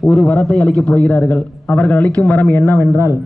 ஒரு வரத்தை அளிக்கப் போகிறார்கள். அவர்கள் அளிக்கும் வரம் என்னவென்றால்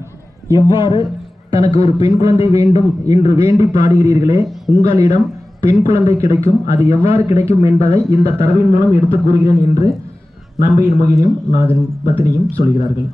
எவ்வாறு தனக்கு ஒரு பெண் குழந்தை வேண்டும் என்று வேண்டி பாடுகிறீர்களே உங்களிடம் பெண் குழந்தை கிடைக்கும். அது எவ்வாறு கிடைக்கும் என்பதை இந்த தரவின் மூலம் எடுத்துக் கூறுகிறேன் என்று நம்பியின் மொகினியும் நாதன் பத்தினியும் சொல்கிறார்கள்.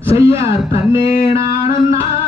செய்யார் தன்னே நானந்தா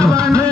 அவனை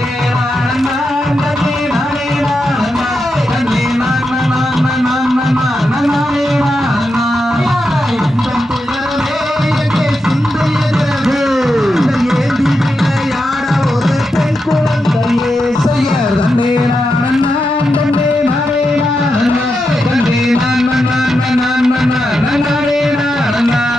தேவானந்தா.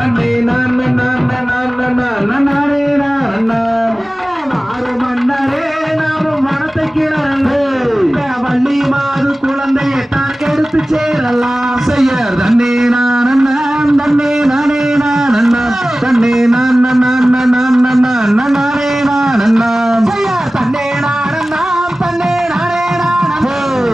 अपने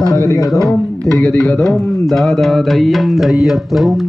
தகதிகதோம் திகதிகதோம் தாதா தையம் தையத்தோம்